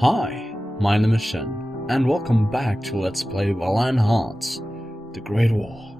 Hi, my name is Shen, and welcome back to Let's Play Valiant Hearts, The Great War.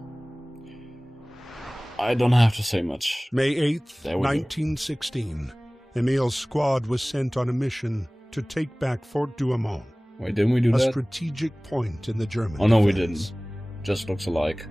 I don't have to say much. May 8th, There we go. 1916. Emil's squad was sent on a mission to take back Fort Douaumont, Wait, didn't we do a that? strategic point in the German Oh no, we didn't. Just looks alike.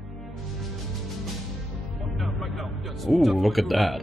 Ooh, look at that.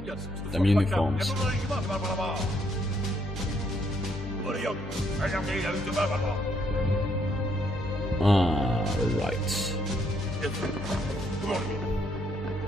Them uniforms. Ah, right.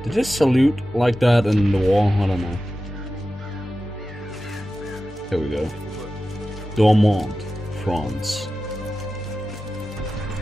Did they salute like that in the war? I don't know. Here we go. Dormont, France.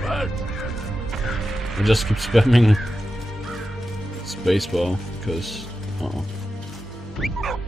I just keep spamming spacebar because. Uh oh.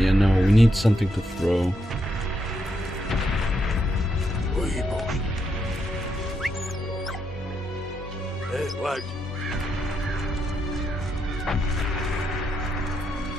Yeah, no, we need something to throw.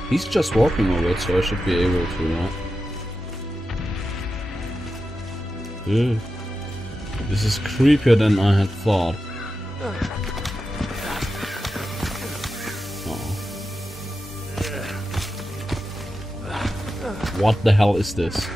He's just walking over it, so I should be able to. Ugh. This is creepier than I had thought. What the hell is this?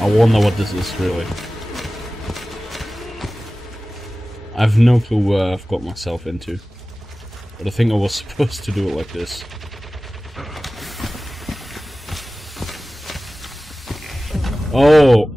I wonder what this is really. I have no clue where I've got myself into. But I think I was supposed to do it like this. Oh!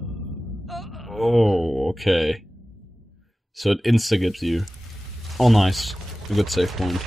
Oh, okay. So it insta-gives you. Oh, nice. A good save point.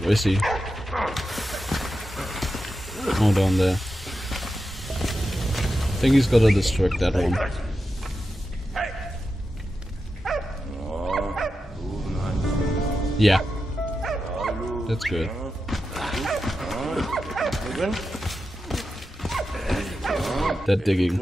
Where is he? Oh, down there. I think he's gotta distract that one. Yeah. That's good. That digging.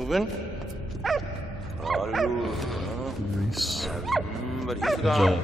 Nice. Good job.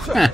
Heh.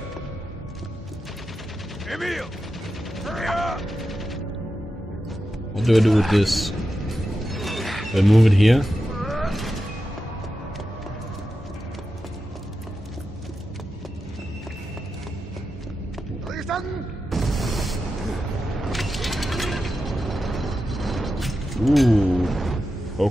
What do I do with this? Do I move it here?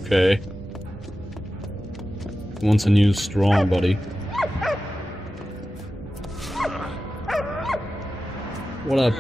Okay. Wants a new straw, buddy. What up?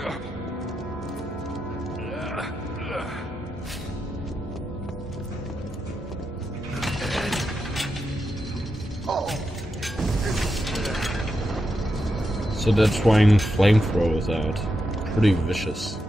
So they're trying flamethrowers out. Pretty vicious.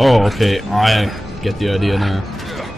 Oh, okay, I get the idea now.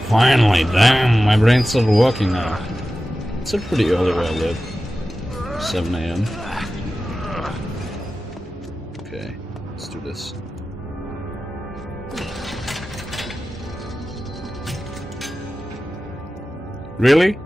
Finally, damn, my brain started working now. It's a pretty early where I live. 7 a.m. Okay, let's do this. Really?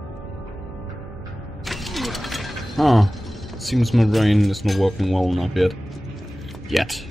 Huh. Seems my brain is not working well enough yet. Yet.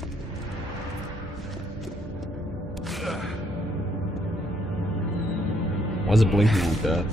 Why blinking like that?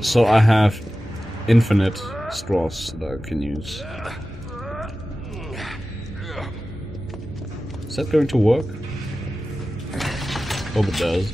So I have infinite straws that I can use. Is that going to work? Hope it does.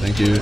Thank you.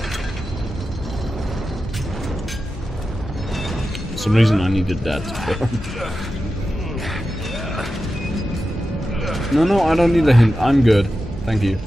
For some reason I needed that. No, no, I don't need a hint. I'm good. Thank you.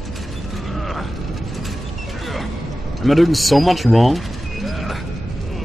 Am I doing so much wrong?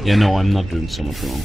Yeah, no, I'm not doing so much wrong.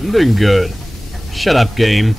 I'm doing good. Shut up, game.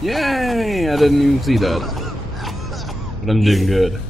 Yay! I didn't even see that. But I'm doing good.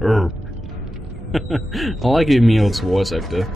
I like Emil's voice actor.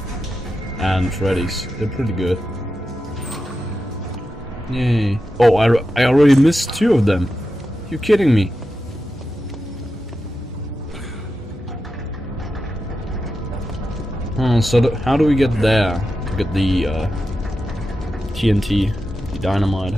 And Freddie's. They're pretty good. Yay. Oh, I, I already missed two of them. You kidding me? Hmm, so how do we get there to get the uh, TNT, the dynamite?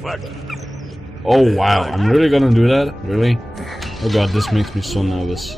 What? Oh wow, I'm really gonna do that? Really? Oh god, this makes me so nervous.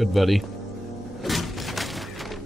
Hey, my friend. Good buddy.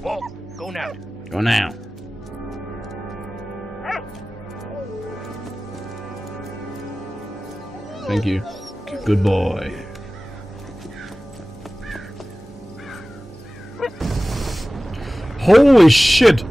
Whoa, go now. Go now. Thank you. Good boy. Holy shit!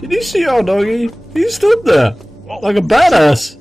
Did you see our doggy? He stood there like a badass,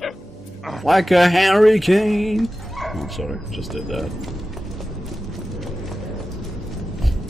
like a hurricane. Oh, sorry, just did that.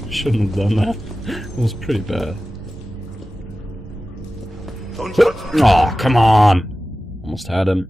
Shouldn't have done that. It was pretty bad. Don't touch me. Oh, come on! Almost had him.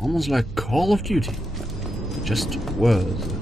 Almost like Call of Duty. Just words.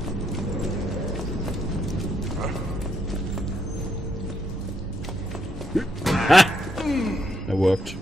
Ha! That worked.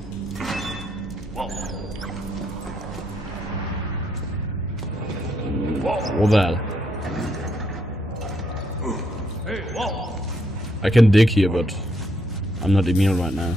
Or that. I can dig here, but I'm not immune right now.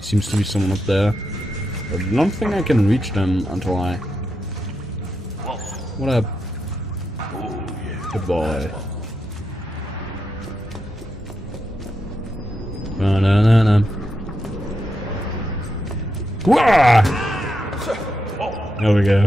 Seems to be someone up there. I don't think I can reach them until I... What up? Good boy. Ba-na-na-na. Wah! There we go.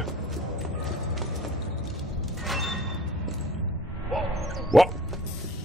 What?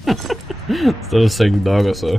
Instead of saying dog or so.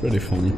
Pretty funny.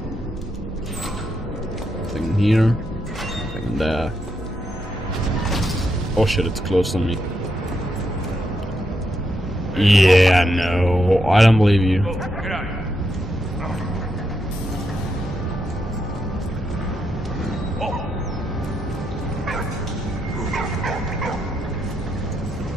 Nothing here. Nothing there. Oh shit, it's close on me. Yeah, no. I don't believe you.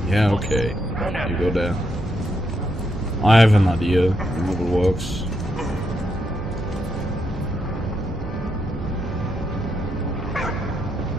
Yeah, okay. You go there. I have an idea. The Removal works.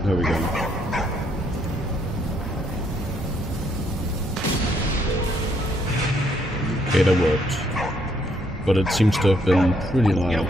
There we go. Okay, that worked. But it seems to have been pretty loud.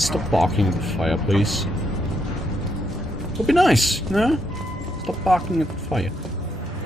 Stop barking at the fire, please. Would be nice, no? Stop barking at the fire.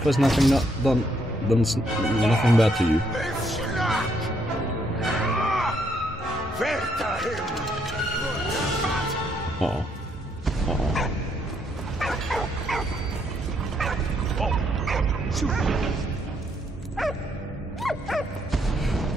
There's nothing not done, done nothing bad to you. Oh. Oh.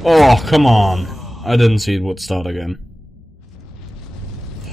Oh, come on. I didn't see it would start again.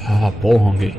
Ah, ball honky.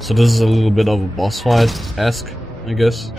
So this is a little bit of a boss fight-esque, I guess.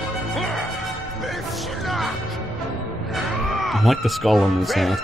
I like the skull on his head.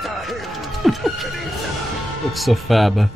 Looks so fab.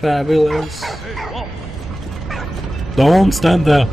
Fabulous. Don't stand there.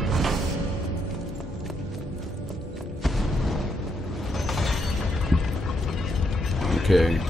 Okay.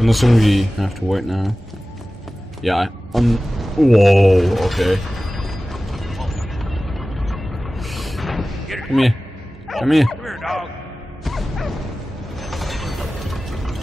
I'm assuming we have to wait now. Yeah, I, um, whoa, okay. Come here. Come here.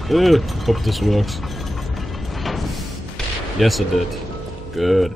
Ugh, hope this works. Yes, it did. Good.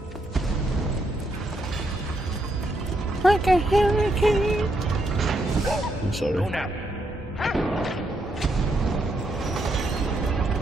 Like a hurricane. I'm sorry.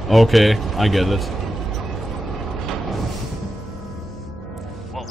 Okay, I get it. Whoa.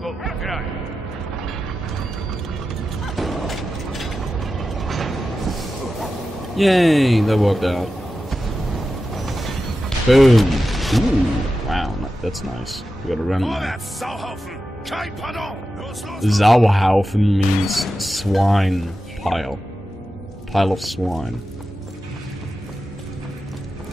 Go, get out. Yay, that worked out. Boom. Ooh, Wow, that's nice. We got a remnant. Oh, Vorwärts, Sauhaufen! Kein Pardon! Los, los! Sauhaufen means swine pile. Pile of swine.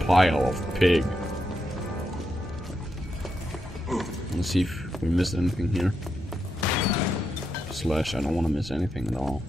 Pile of pig. Let's see if we missed anything here. Slash, I don't want to miss anything at all.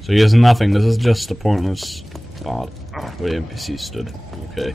So here's nothing, this is just a pointless spot where the NPC stood. Okay.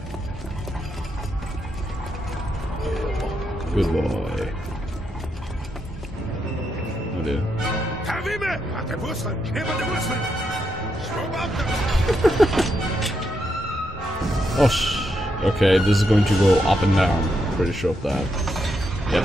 Good boy. Oh dear. Herr Wimmel! Nach der Wurzel! Immer der Wurzel! Schwung ab! Oh, sh okay, this is going to go up and down. Pretty sure of that. Yep.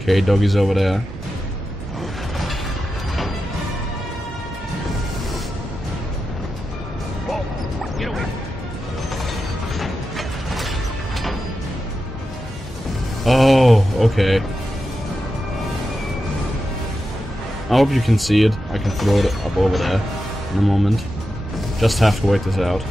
Okay, doggy's over there. Hope you can see it. I can throw it up over there in a moment. Just have to wait this out.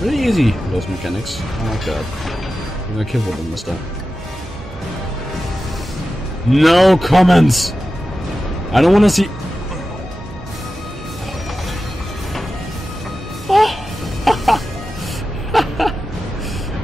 Really easy, those mechanics. I like that. I'm gonna kill them this time. No comments! I don't wanna see...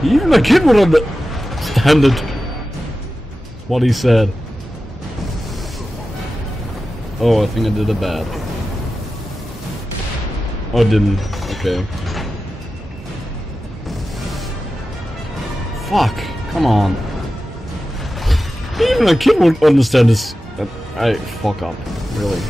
Even the kid would understand it. What he said. Oh, I think I did a bad. Oh, I didn't. Okay. Fuck. Come on. Even a kid would understand this. I fuck up. Really.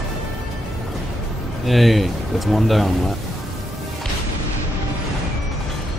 Hey, that's one down, right?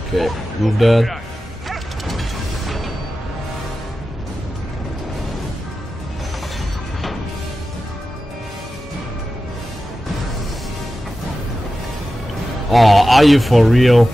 Okay, move that. Are you for real?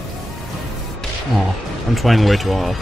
Oh, I'm trying way too hard.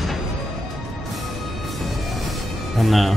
Oh no.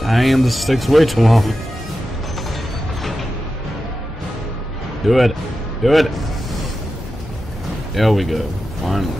Dang, this takes way too long. Do it. Do it. There we go. Finally.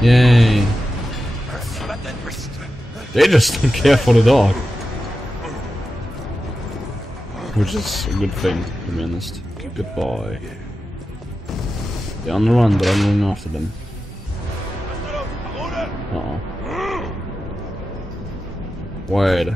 Yay. They just don't care for the dog. Which is a good thing, to be honest. Good boy. On the run, but I'm running after them. Uh oh. Wait.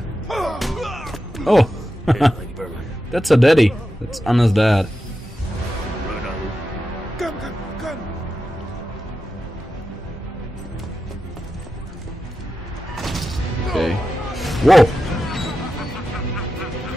Oh! That's a daddy. That's Anna's dad. Okay. Whoa!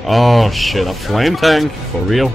Oh shit, a flame tank? For real?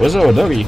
Where's our doggy?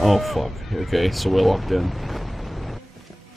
Oh fuck. Okay, so we're locked in.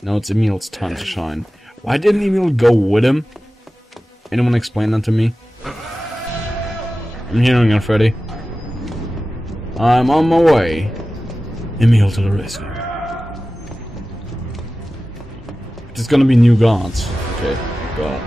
Now it's Emil's time to shine. Why didn't Emil go with him? Anyone explain that to me? I'm hearing it, Freddie. I'm on my way. Emil to the rescue. There's gonna be new guards. Okay, God.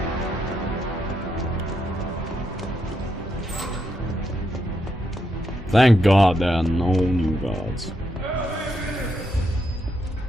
Thank God there are no new guards.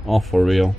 Oh, for real.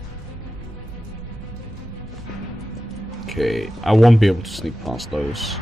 Okay, I won't be able to sneak past those.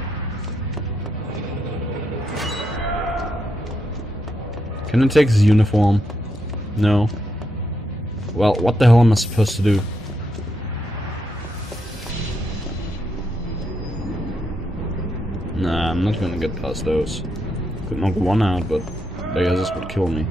Can I take his uniform? No. Well, what the hell am I supposed to do? Not gonna get past those. Could knock one out, but I guess this would kill me.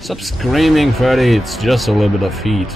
Stop screaming, Freddie! It's just a little bit of heat.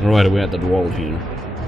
Right, we're at that wall here.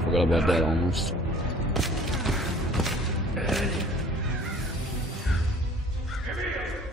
Forgot about that almost.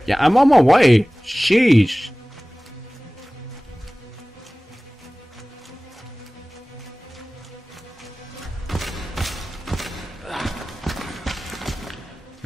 Yeah, I'm on my way. Sheesh.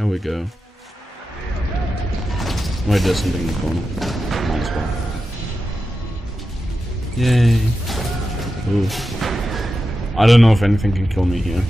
There we go. Wait, there's something in the corner. Might. Yay. Ooh. I don't know if anything can kill me here.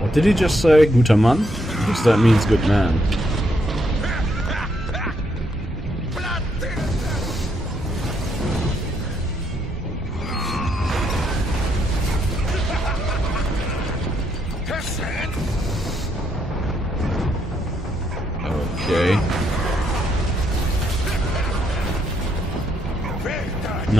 What did he just say? Guter Mann? Because that means good man.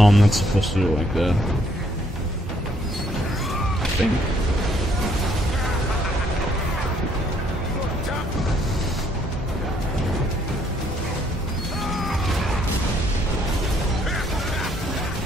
No, I'm not supposed to do it like that. I think.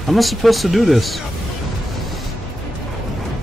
Am not supposed to do this?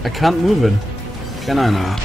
I can't move it. Can I now?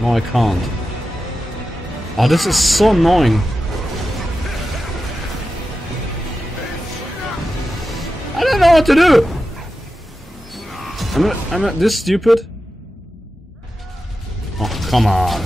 No, I can't. Oh, this is so annoying. I don't know what to do. I'm not, I'm not this stupid. Oh, come on.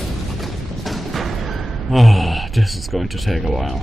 Oh, this is going to take a while.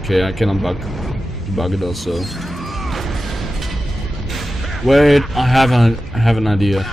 Okay, I can unbug bug it also. Wait, I have an I have an idea.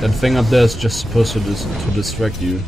That thing up there is just supposed to dis to distract you.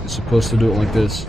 You're supposed to do it like this.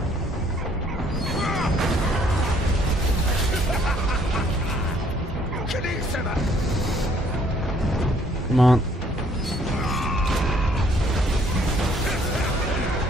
Come on.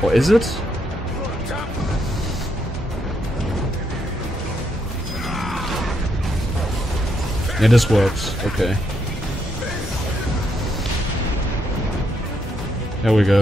Or is it? Yeah, this works. Okay. There we go.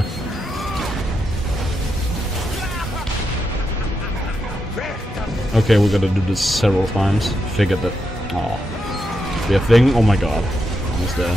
Okay, we gotta do this several times. Figured that. Oh. Be a thing? Oh my god. Almost there.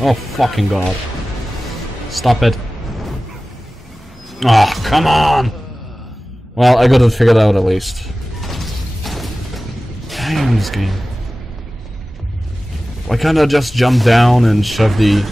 Oh fucking god. Stop it. Oh, come on! Well, I gotta it figured out at least. Damn this game. Why can't I just jump down and shove the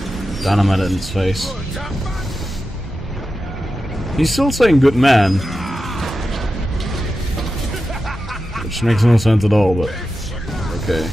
dynamite in his face? He's still saying good man. Which makes no sense at all, but... Okay.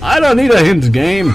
I don't need a hint, game!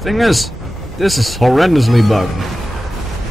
Thing is, this is horrendously bugged.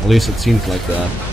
At least it seems like that.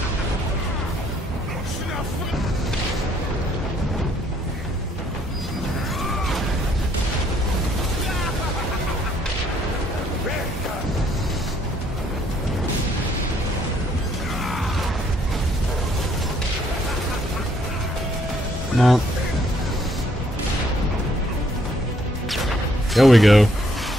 There we go.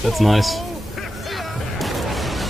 That's nice.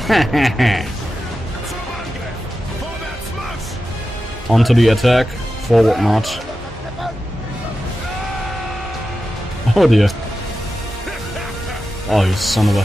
Onto the attack. Forward march. Oh dear. Oh, you son of a...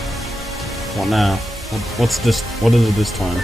What now? What, what's this? What is it this time?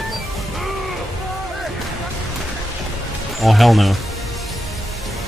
Oh, hell no.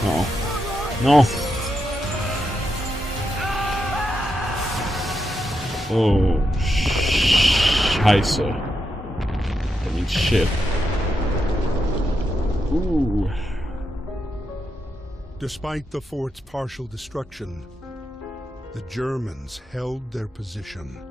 Uh oh. No! Oh, scheiße. I mean, shit. Ooh. Despite the fort's partial destruction, the Germans held their position.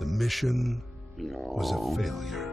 The mission was a failure.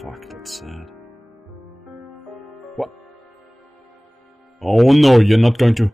Fuck, that's sad. Oh no, you're not going to...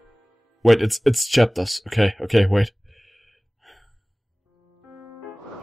Wait, it's it's chapters. Okay, okay, wait.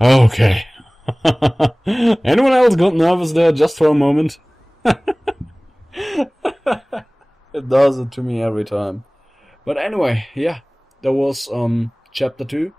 Okay. Anyone else got nervous there just for a moment? it does it to me every time. But anyway, yeah, that was um chapter 2.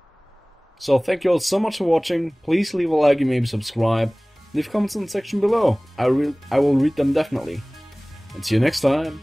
So thank you all so much for watching. Please leave a like and maybe subscribe. leave comments in the section below. I, re I will read them definitely. And see you next time.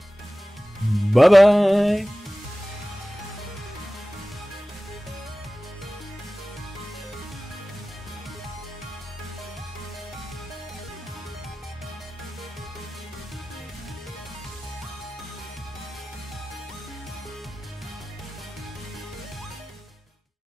Bye bye!